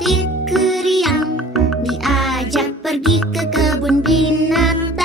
Titik keriang Diajak pergi ke kebun binatang.